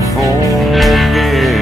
forget.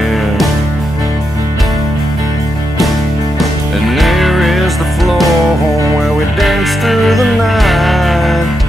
And there is the floor where we danced through the night.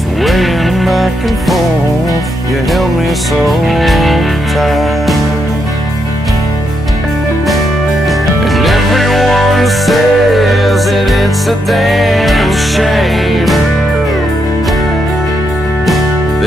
Swaying back and forth, you held me so tight. And everyone says that it's a damn shame.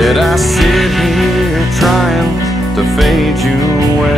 That I sit here trying to fade you away.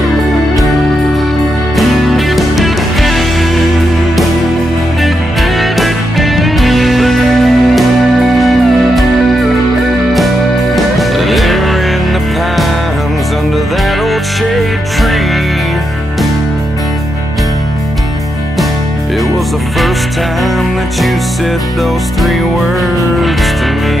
It was the first time that you said those three words to me.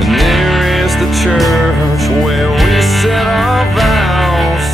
And there is the church where we said our vows.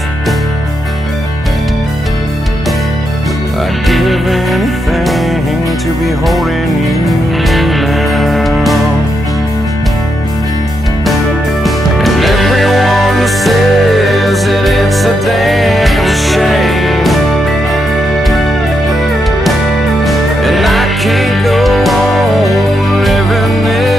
I'd give anything to be holding you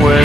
away.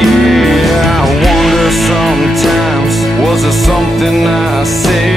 Yeah, I wonder sometimes, was it something I said?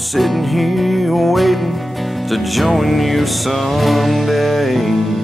Sitting here waiting to join you someday.